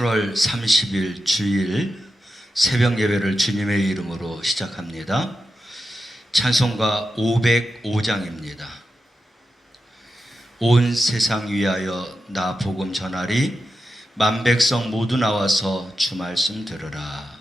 8월 30일 주일 새벽 예배를 주님의 이름으로 시작합니다. 찬송가 505장입니다. 온 세상 위하여 나 복음 전하리 만 백성 모두 나와서 주 말씀 들으라.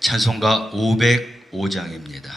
찬송가 505장입니다.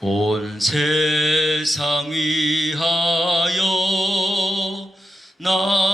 온 세상 위하여 나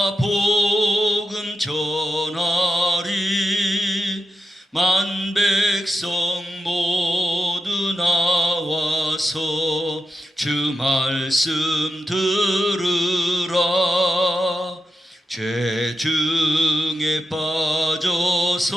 백성 모두 나와서 주 말씀 들으라. 죄 중에 빠져서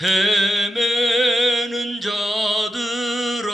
헤매는 자들아.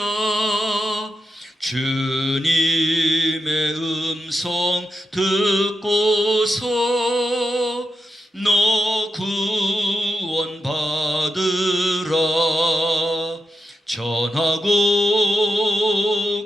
주님의 음성 듣고서 전하고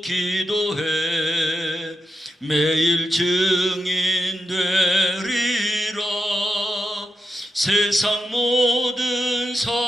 기도해. 매일 증인 되리라. 세상 모든 사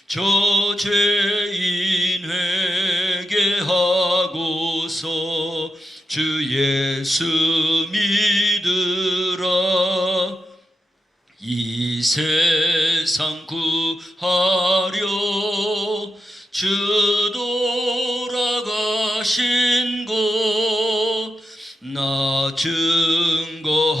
증거하지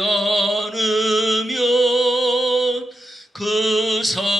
않으면 그 사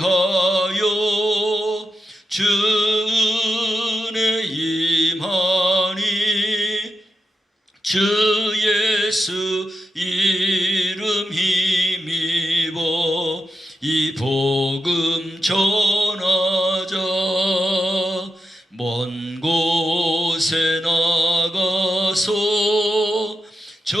나가서. 전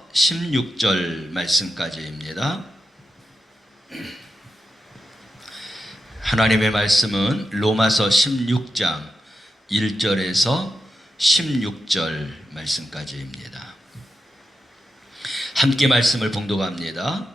16절 말씀까지입니다. 하나님의 말씀은 로마서 16장 1절에서 16절 말씀까지입니다. 함께 말씀을 봉독합니다.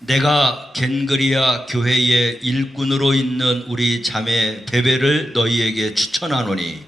내가 겐그리아 교회의 일꾼으로 있는 우리 자매 베베를 너희에게 추천하노니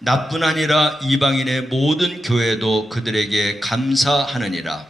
나뿐 아니라 이방인의 모든 교회도 그들에게 감사하느니라.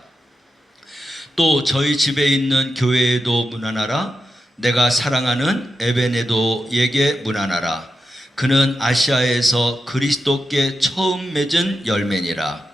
또 저희 집에 있는 교회에도 문안하라. 내가 사랑하는 에베네도에게 문안하라. 그는 아시아에서 그리스도께 처음 맺은 열매니라.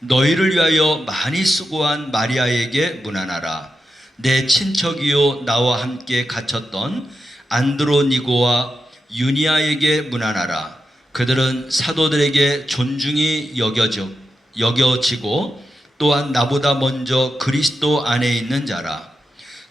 너희를 위하여 많이 수고한 마리아에게 문안하라. 내 친척이요 나와 함께 갇혔던 안드로니고와 유니아에게 문안하라. 그들은 사도들에게 존중이 여겨져, 여겨지고 또한 나보다 먼저 그리스도 안에 있는 자라.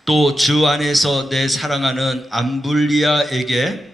또 주 안에서 내 사랑하는 암불리아에게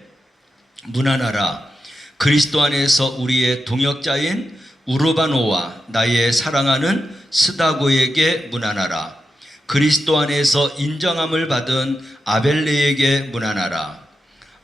문안하라. 그리스도 안에서 우리의 동역자인 우르바노와 나의 사랑하는 스다고에게 문안하라. 그리스도 안에서 인정함을 받은 아벨레에게 문안하라.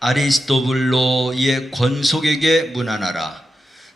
아리스토블로의 권속에게 문안하라.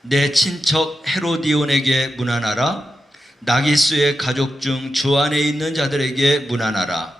내 친척 헤로디온에게 문안하라. 나기스의 가족 중 주 안에 있는 자들에게 문안하라.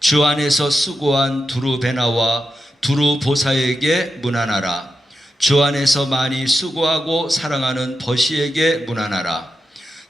주 안에서 수고한 두루베나와 두루보사에게 문안하라. 주 안에서 많이 수고하고 사랑하는 버시에게 문안하라.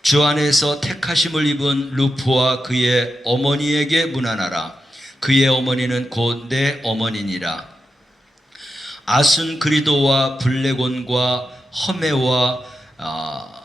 주 안에서 택하심을 입은 루프와 그의 어머니에게 문안하라. 그의 어머니는 곧 내 어머니니라. 아순 그리도와 블레곤과 허메와 아,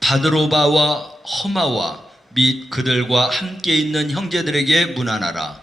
바드로바와 허마와 및 그들과 함께 있는 형제들에게 문안하라.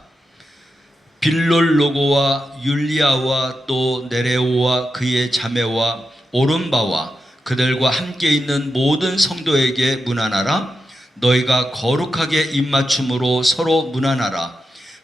빌롤로고와 율리아와 또 네레오와 그의 자매와 오른바와 그들과 함께 있는 모든 성도에게 문안하라. 너희가 거룩하게 입맞춤으로 서로 문안하라.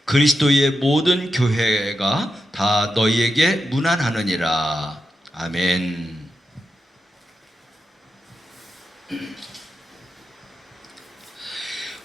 그리스도의 모든 교회가 다 너희에게 문안하느니라. 아멘.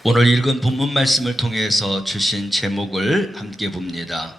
오늘 읽은 본문 말씀을 통해서 주신 제목을 함께 봅니다.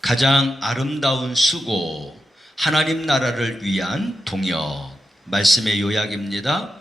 가장 아름다운 수고, 하나님 나라를 위한 동역. 말씀의 요약입니다.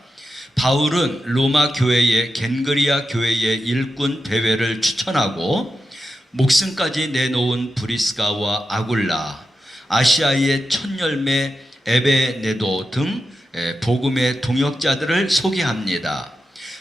바울은 로마 교회의 겐그리아 교회의 일꾼 대회를 추천하고 목숨까지 내놓은 브리스가와 아굴라, 아시아의 첫 열매 에베네도 등 에, 복음의 동역자들을 소개합니다.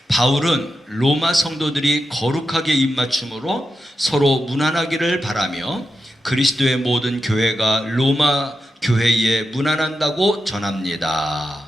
바울은 로마 성도들이 거룩하게 입맞춤으로 서로 무난하기를 바라며 그리스도의 모든 교회가 로마 교회에 무난한다고 전합니다.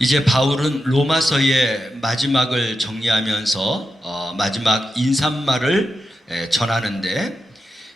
이제 바울은 로마서의 마지막을 정리하면서 어, 마지막 인사말을 에, 전하는데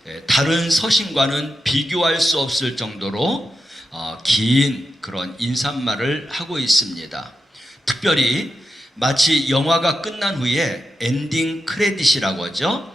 에, 다른 서신과는 비교할 수 없을 정도로 어, 긴 그런 인사말을 하고 있습니다. 특별히 마치 영화가 끝난 후에 엔딩 크레딧이라고 하죠.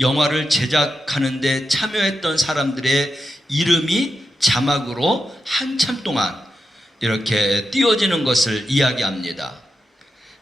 영화를 제작하는데 참여했던 사람들의 이름이 자막으로 한참 동안 이렇게 띄워지는 것을 이야기합니다.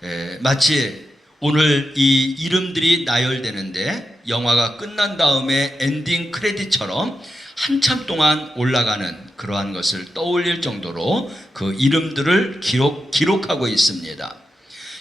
에, 마치 오늘 이 이름들이 나열되는데 영화가 끝난 다음에 엔딩 크레딧처럼 한참 동안 올라가는 그러한 것을 떠올릴 정도로 그 이름들을 기록, 기록하고 있습니다.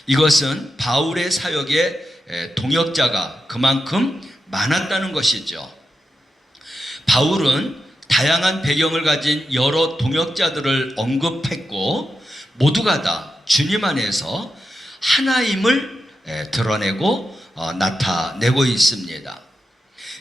이것은 바울의 사역에 동역자가 그만큼 많았다는 것이죠. 바울은 다양한 배경을 가진 여러 동역자들을 언급했고 모두가 다 주님 안에서 하나임을 드러내고 어, 나타내고 있습니다.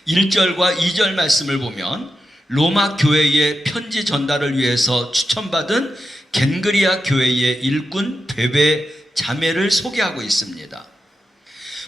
1절과 2절 말씀을 보면 로마 교회의 편지 전달을 위해서 추천받은 겐그리아 교회의 일꾼 베베 자매를 소개하고 있습니다.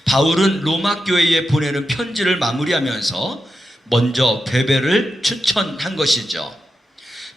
바울은 로마 교회에 보내는 편지를 마무리하면서 먼저 베베를 추천한 것이죠.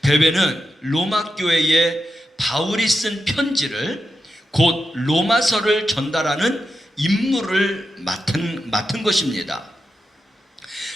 베베는 로마 교회에 바울이 쓴 편지를 곧 로마서를 전달하는 임무를 맡은, 맡은 것입니다.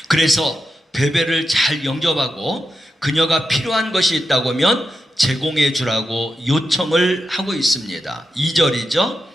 그래서 베베를 잘 영접하고 그녀가 필요한 것이 있다고 하면 제공해 주라고 요청을 하고 있습니다. 2절이죠.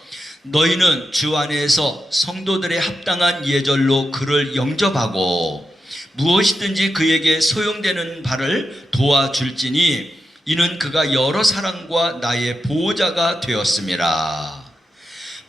너희는 주 안에서 성도들의 합당한 예절로 그를 영접하고 무엇이든지 그에게 소용되는 바를 도와줄지니 이는 그가 여러 사람과 나의 보호자가 되었음이라.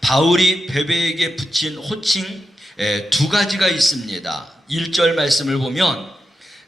바울이 베베에게 붙인 호칭 에, 두 가지가 있습니다. 1절 말씀을 보면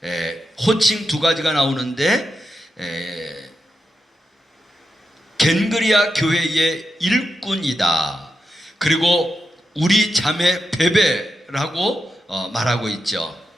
에, 호칭 두 가지가 나오는데 에, 겐그리아 교회의 일꾼이다. 그리고 우리 자매 베베라고 어, 말하고 있죠.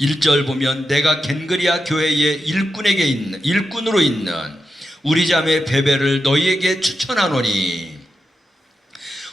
1절 보면 내가 겐그리아 교회의 일꾼에게 있는 일꾼으로 있는 우리 자매 베베를 너희에게 추천하노니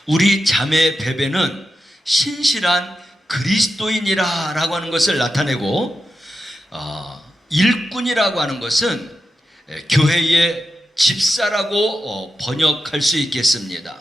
우리 자매 베베는 신실한 그리스도인이라라고 하는 것을 나타내고 어, 일꾼이라고 하는 것은 에, 교회의 집사라고 어, 번역할 수 있겠습니다.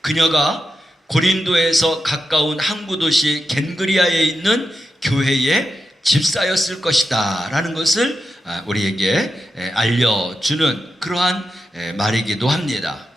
그녀가 고린도에서 가까운 항구 도시 겐그리아에 있는 교회의 집사였을 것이다 라는 것을 아, 우리에게 에, 알려주는 그러한 에, 말이기도 합니다.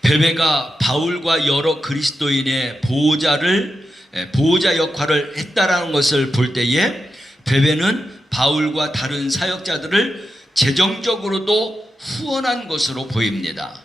베베가 바울과 여러 그리스도인의 보호자를 에, 보호자 역할을 했다라는 것을 볼 때에 베베는 바울과 다른 사역자들을 재정적으로도 후원한 것으로 보입니다.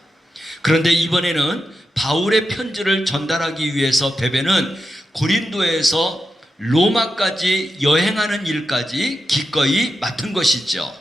그런데 이번에는 바울의 편지를 전달하기 위해서 베베는 고린도에서 로마까지 여행하는 일까지 기꺼이 맡은 것이죠.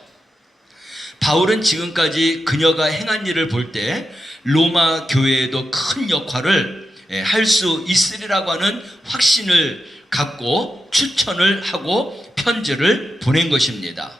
바울은 지금까지 그녀가 행한 일을 볼 때 로마 교회에도 큰 역할을 예, 할수 있으리라고 하는 확신을 갖고 추천을 하고 편지를 보낸 것입니다.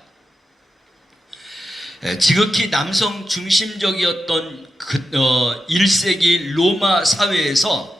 예, 지극히 남성 중심적이었던 그, 어, 1세기 로마 사회에서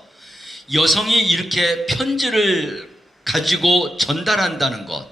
여성이 이렇게 편지를 가지고 전달한다는 것,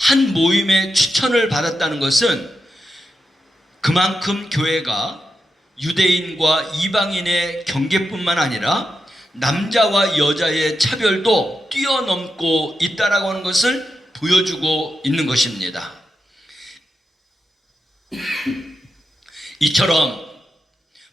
한 모임의 추천을 받았다는 것은 그만큼 교회가 유대인과 이방인의 경계뿐만 아니라 남자와 여자의 차별도 뛰어넘고 있다라고 하는 것을 보여주고 있는 것입니다. 이처럼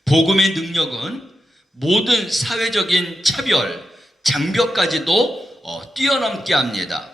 복음의 능력은 모든 사회적인 차별, 장벽까지도 어, 뛰어넘게 합니다.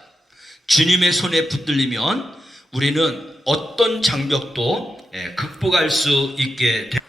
주님의 손에 붙들리면 우리는 어떤 장벽도 예, 극복할 수 있게 됩니다.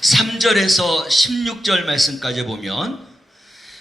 3절에서 16절 말씀까지 보면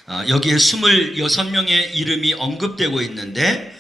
아, 여기에 26명의 이름이 언급되고 있는데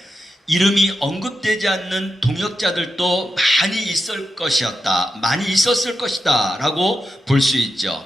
이름이 언급되지 않는 동역자들도 많이 있을 것이었다. 많이 있었을 것이다. 라고 볼 수 있죠.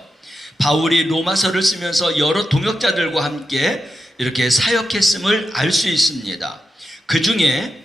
바울이 로마서를 쓰면서 여러 동역자들과 함께 이렇게 사역했음을 알 수 있습니다. 그 중에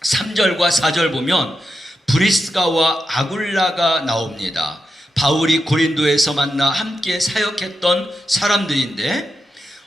3절과 4절 보면 브리스가와 아굴라가 나옵니다. 바울이 고린도에서 만나 함께 사역했던 사람들인데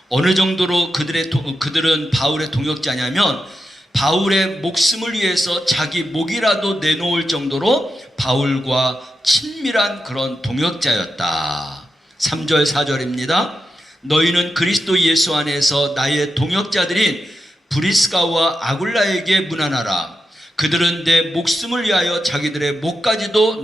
어느 정도로 그들의 도- 그들은 바울의 동역자냐면 바울의 목숨을 위해서 자기 목이라도 내놓을 정도로 바울과 친밀한 그런 동역자였다. 3절 4절입니다. 너희는 그리스도 예수 안에서 나의 동역자들인 브리스가와 아굴라에게 문안하라. 그들은 내 목숨을 위하여 자기들의 목까지도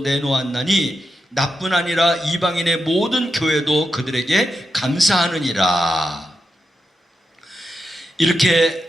내놓았나니 나뿐 아니라 이방인의 모든 교회도 그들에게 감사하느니라. 이렇게 에,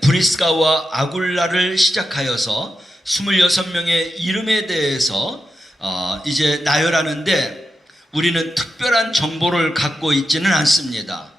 브리스가와 아굴라를 시작하여서 26명의 이름에 대해서 어, 이제 나열하는데 우리는 특별한 정보를 갖고 있지는 않습니다.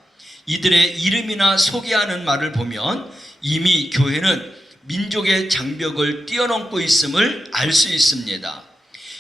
이들의 이름이나 소개하는 말을 보면 이미 교회는 민족의 장벽을 뛰어넘고 있음을 알 수 있습니다.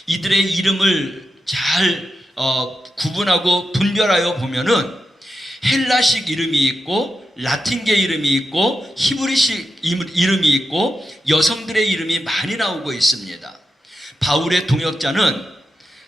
이들의 이름을 잘 어, 구분하고 분별하여 보면은 헬라식 이름이 있고 라틴계 이름이 있고 히브리식 임- 이름이 있고 여성들의 이름이 많이 나오고 있습니다. 바울의 동역자는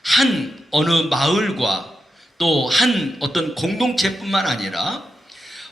한 어느 마을과 또 한 어떤 공동체뿐만 아니라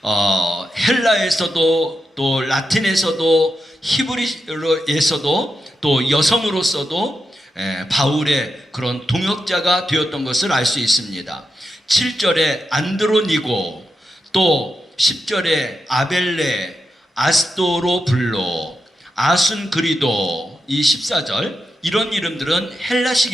어, 헬라에서도 또 라틴에서도 히브리어에서도 또 여성으로서도 에, 바울의 그런 동역자가 되었던 것을 알 수 있습니다. 7절에 안드로니고 또 10절에 아벨레 아스토로블로 아순 그리도 이 14절 이런 이름들은 헬라식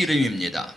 이름입니다.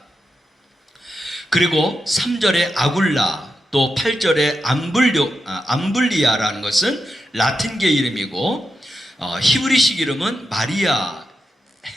그리고 3절에 아굴라 또 8절에 암블료, 아, 암블리아라는 것은 라틴계 이름이고 어, 히브리식 이름은 마리아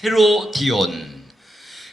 헤로디온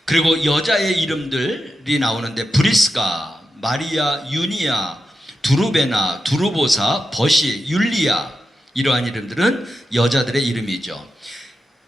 그리고 여자의 이름들이 나오는데 브리스가 마리아 유니아 두루베나 두루보사 버시 율리아 이러한 이름들은 여자들의 이름이죠.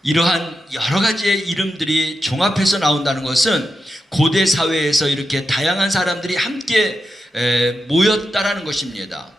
이러한 여러 가지의 이름들이 종합해서 나온다는 것은 고대 사회에서 이렇게 다양한 사람들이 함께 에, 모였다라는 것입니다.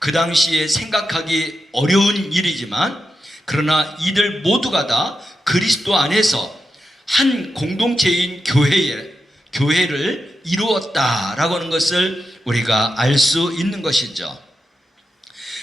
그 당시에 생각하기 어려운 일이지만 그러나 이들 모두가 다 그리스도 안에서 한 공동체인 교회에 교회를 이루었다라고 하는 것을 우리가 알 수 있는 것이죠.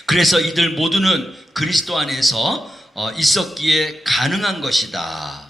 그래서 이들 모두는 그리스도 안에서 어, 있었기에 가능한 것이다.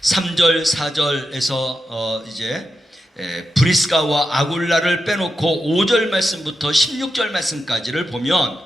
3절, 4절에서 어, 이제 에, 브리스가와 아굴라를 빼놓고 5절 말씀부터 16절 말씀까지를 보면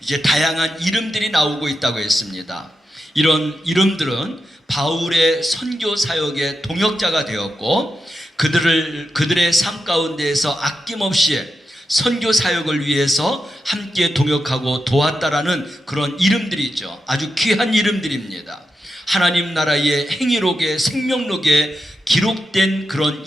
이제 다양한 이름들이 나오고 있다고 했습니다. 이런 이름들은 바울의 선교 사역의 동역자가 되었고 그들을 그들의 삶 가운데에서 아낌없이 선교 사역을 위해서 함께 동역하고 도왔다라는 그런 이름들이죠. 아주 귀한 이름들입니다. 하나님 나라의 행위록에 생명록에 기록된 그런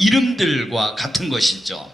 이름들과 같은 것이죠.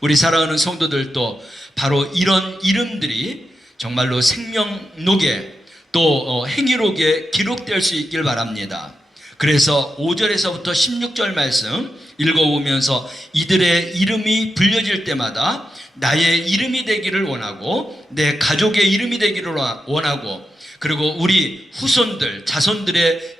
우리 사랑하는 성도들도 바로 이런 이름들이 정말로 생명록에 또 어, 행위록에 기록될 수 있길 바랍니다. 그래서 5절에서부터 16절 말씀 읽어보면서 이들의 이름이 불려질 때마다 나의 이름이 되기를 원하고 내 가족의 이름이 되기를 원하고 그리고 우리 후손들, 자손들의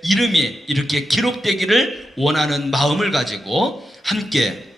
이름이 이렇게 기록되기를 원하는 마음을 가지고 함께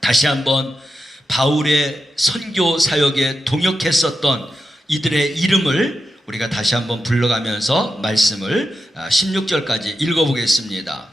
다시 한번 바울의 선교 사역에 동역했었던 이들의 이름을 우리가 다시 한번 불러가면서 말씀을 16절까지 읽어보겠습니다.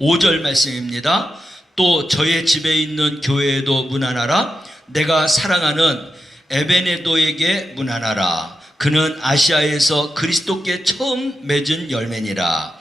5절 말씀입니다. 또 저의 집에 있는 교회에도 문안하라. 내가 사랑하는 에베네도에게 문안하라. 그는 아시아에서 그리스도께 처음 맺은 열매니라.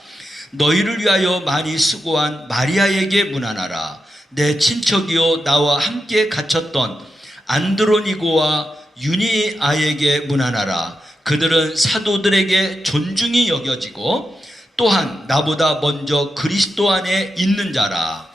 너희를 위하여 많이 수고한 마리아에게 문안하라. 내 친척이요 나와 함께 갇혔던 안드로니고와 유니아에게 문안하라. 그들은 사도들에게 존중이 여겨지고 또한 나보다 먼저 그리스도 안에 있는 자라.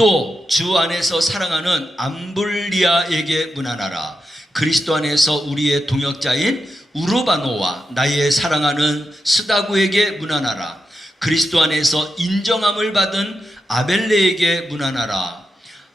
또 주 안에서 사랑하는 암블리아에게 문안하라. 그리스도 안에서 우리의 동역자인 우르바노와 나의 사랑하는 스다구에게 문안하라. 그리스도 안에서 인정함을 받은 아벨레에게 문안하라.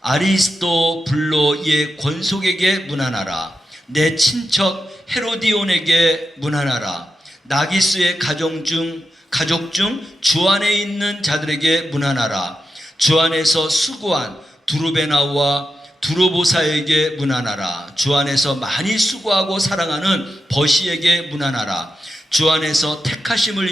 아리스토 블로의 권속에게 문안하라. 내 친척 헤로디온에게 문안하라. 나기스의 가정 중 가족 중 주 안에 있는 자들에게 문안하라. 주 안에서 수고한 두루베나와 두루보사에게 문안하라. 주 안에서 많이 수고하고 사랑하는 버시에게 문안하라. 주 안에서 택하심을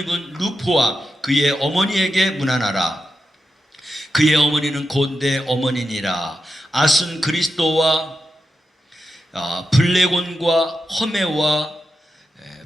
입은 루포와 그의 어머니에게 문안하라. 그의 어머니는 곧내 어머니니라. 아순 그리스도와 어, 블레곤과 허메와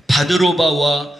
바드로바와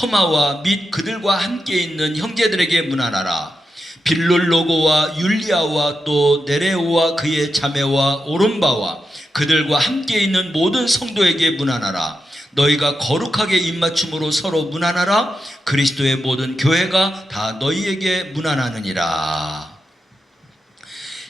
허마와 및 그들과 함께 있는 형제들에게 문안하라. 빌롤로고와 율리아와 또 네레오와 그의 자매와 오른바와 그들과 함께 있는 모든 성도에게 문안하라. 너희가 거룩하게 입맞춤으로 서로 문안하라. 그리스도의 모든 교회가 다 너희에게 문안하느니라.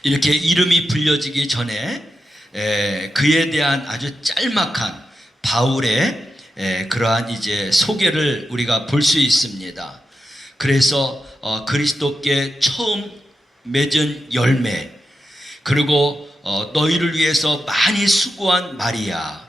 이렇게 이름이 불려지기 전에 그에 대한 아주 짤막한 바울의 그러한 이제 소개를 우리가 볼 수 있습니다. 그래서 어, 그리스도께 처음 맺은 열매, 그리고 어, 너희를 위해서 많이 수고한 마리아,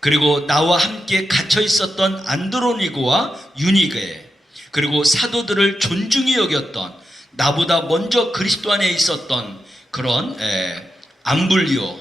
그리고 나와 함께 갇혀 있었던 안드로니고와 유니게, 그리고 사도들을 존중히 여겼던 나보다 먼저 그리스도 안에 있었던 그런 에, 암블리오,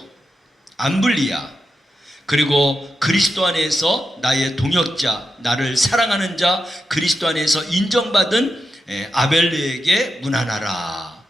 암블리아, 그리고 그리스도 안에서 나의 동역자, 나를 사랑하는 자, 그리스도 안에서 인정받은 에, 아벨레에게 문안하라.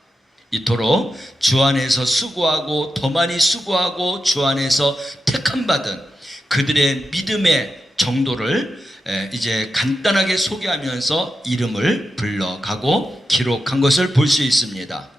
이토록 주 안에서 수고하고 더 많이 수고하고 주 안에서 택함 받은 그들의 믿음의 정도를 에, 이제 간단하게 소개하면서 이름을 불러가고 기록한 것을 볼 수 있습니다.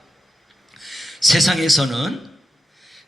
세상에서는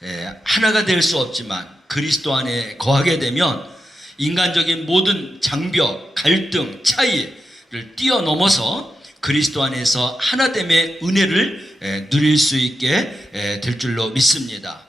에, 하나가 될 수 없지만 그리스도 안에 거하게 되면 인간적인 모든 장벽, 갈등, 차이를 뛰어넘어서 그리스도 안에서 하나됨의 은혜를 에, 누릴 수 있게 에, 될 줄로 믿습니다.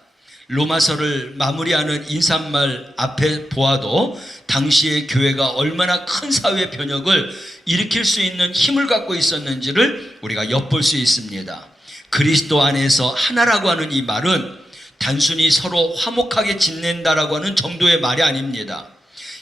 로마서를 마무리하는 인사말 앞에 보아도 당시의 교회가 얼마나 큰 사회 변혁을 일으킬 수 있는 힘을 갖고 있었는지를 우리가 엿볼 수 있습니다. 그리스도 안에서 하나라고 하는 이 말은 단순히 서로 화목하게 지낸다라고 하는 정도의 말이 아닙니다.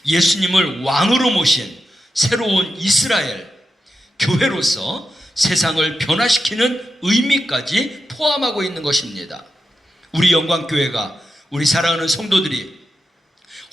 예수님을 왕으로 모신 새로운 이스라엘 교회로서 세상을 변화시키는 의미까지 포함하고 있는 것입니다. 우리 영광교회가 우리 사랑하는 성도들이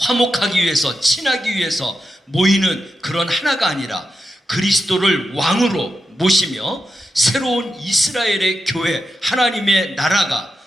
화목하기 위해서 친하기 위해서 모이는 그런 하나가 아니라 그리스도를 왕으로 모시며 새로운 이스라엘의 교회 하나님의 나라가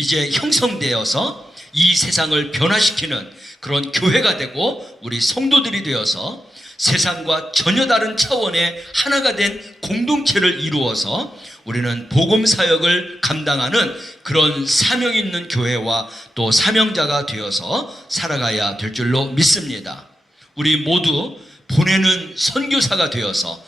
이제 형성되어서 이 세상을 변화시키는 그런 교회가 되고 우리 성도들이 되어서 세상과 전혀 다른 차원의 하나가 된 공동체를 이루어서 우리는 복음 사역을 감당하는 그런 사명 있는 교회와 또 사명자가 되어서 살아가야 될 줄로 믿습니다. 우리 모두 보내는 선교사가 되어서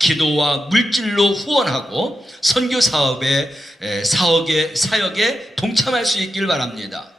기도와 물질로 후원하고 선교 사업에 에, 사역에 사역에 동참할 수 있길 바랍니다.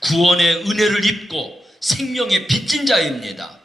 구원의 은혜를 입고 생명의 빚진 자입니다.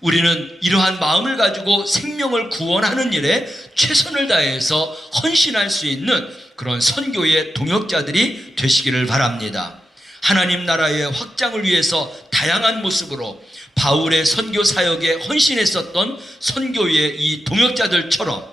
우리는 이러한 마음을 가지고 생명을 구원하는 일에 최선을 다해서 헌신할 수 있는 그런 선교의 동역자들이 되시기를 바랍니다. 하나님 나라의 확장을 위해서 다양한 모습으로 바울의 선교 사역에 헌신했었던 선교의 이 동역자들처럼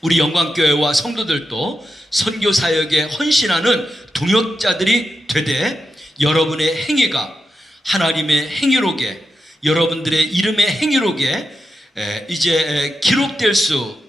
우리 영광교회와 성도들도 선교 사역에 헌신하는 동역자들이 되되 여러분의 행위가 하나님의 행위로게 여러분들의 이름의 행위로게 에, 이제 에, 기록될 수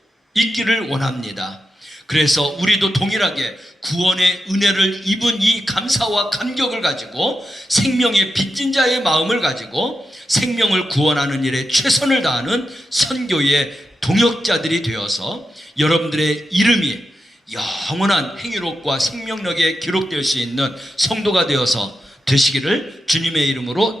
있기를 원합니다. 그래서 우리도 동일하게 구원의 은혜를 입은 이 감사와 감격을 가지고 생명의 빚진 자의 마음을 가지고 생명을 구원하는 일에 최선을 다하는 선교의 동역자들이 되어서 여러분들의 이름이 영원한 행위록과 생명력에 기록될 수 있는 성도가 되어서 되시기를 주님의 이름으로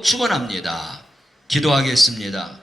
축원합니다. 기도하겠습니다.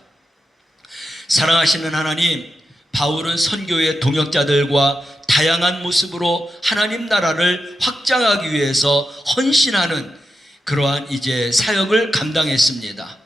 사랑하시는 하나님, 바울은 선교의 동역자들과 다양한 모습으로 하나님 나라를 확장하기 위해서 헌신하는 그러한 이제 사역을 감당했습니다.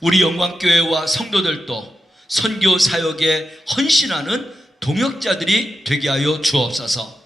우리 영광교회와 성도들도 선교 사역에 헌신하는 동역자들이 되게 하여 주옵소서.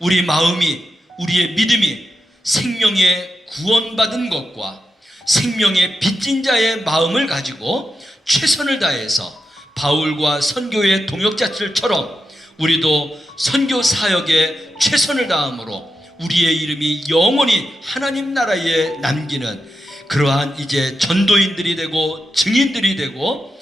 우리 마음이 우리의 믿음이 생명의 구원받은 것과 생명의 빚진 자의 마음을 가지고 최선을 다해서 바울과 선교의 동역자들처럼 우리도 선교 사역에 최선을 다함으로 우리의 이름이 영원히 하나님 나라에 남기는 그러한 이제 전도인들이 되고 증인들이 되고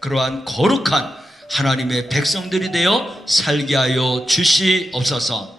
그러한 거룩한 하나님의 백성들이 되어 살게 하여 주시옵소서.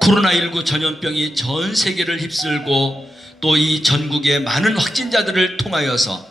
코로나19 전염병이 전 세계를 휩쓸고 또 이 전국의 많은 확진자들을 통하여서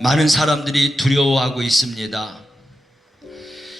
많은 사람들이 두려워하고 있습니다.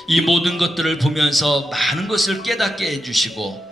이 모든 것들을 보면서 많은 것을 깨닫게 해주시고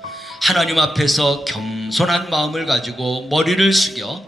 하나님 앞에서 겸손한 마음을 가지고 머리를 숙여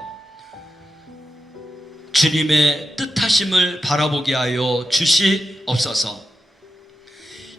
주님의 뜻하심을 바라보게 하여 주시옵소서.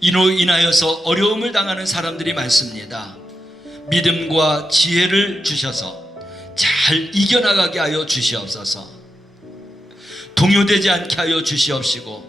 이로 인하여서 어려움을 당하는 사람들이 많습니다. 믿음과 지혜를 주셔서 잘 이겨나가게 하여 주시옵소서. 동요되지 않게 하여 주시옵시고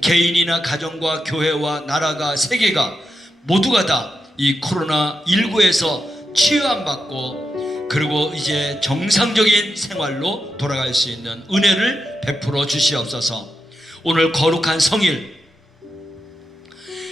개인이나 가정과 교회와 나라가 세계가 모두가 다 이 코로나 19에서 치유함 받고 그리고 이제 정상적인 생활로 돌아갈 수 있는 은혜를 베풀어 주시옵소서. 오늘 거룩한 성일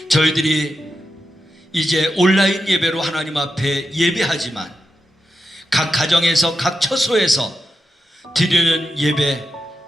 저희들이 이제 온라인 예배로 하나님 앞에 예배하지만 각 가정에서 각 처소에서 드리는 예배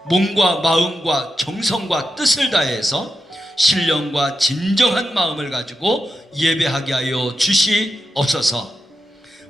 몸과 마음과 정성과 뜻을 다해서 신령과 진정한 마음을 가지고 예배하게 하여 주시옵소서.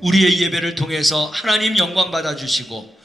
우리의 예배를 통해서 하나님 영광 받아 주시고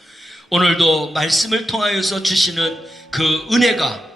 오늘도 말씀을 통하여서 주시는 그 은혜가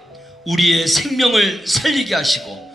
우리의 생명을 살리게 하시고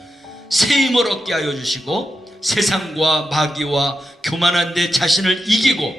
새 힘을 얻게 하여 주시고 세상과 마귀와 교만한 내 자신을 이기고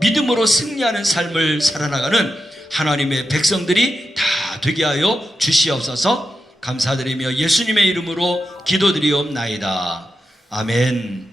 믿음으로 승리하는 삶을 살아나가는 하나님의 백성들이 다 되게 하여 주시옵소서 감사드리며 예수님의 이름으로 기도드리옵나이다. 아멘.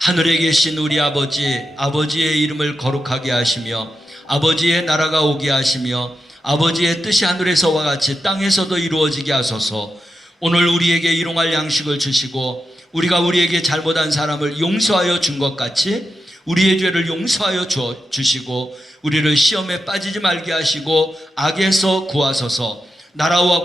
하늘에 계신 우리 아버지, 아버지의 이름을 거룩하게 하시며 아버지의 나라가 오게 하시며 아버지의 뜻이 하늘에서와 같이 땅에서도 이루어지게 하소서. 오늘 우리에게 일용할 양식을 주시고 우리가 우리에게 잘못한 사람을 용서하여 준 것 같이 우리의 죄를 용서하여 주- 주시고 우리를 시험에 빠지지 말게 하시고 악에서 구하소서. 나라와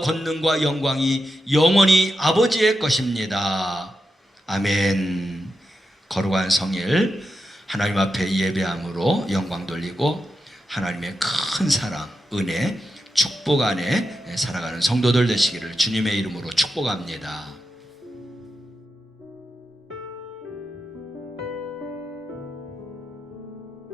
권능과 영광이 영원히 아버지의 것입니다. 아멘. 거룩한 성일 하나님 앞에 예배함으로 영광 돌리고 하나님의 큰 사랑, 은혜, 축복 안에 살아가는 성도들 되시기를 주님의 이름으로 축복합니다.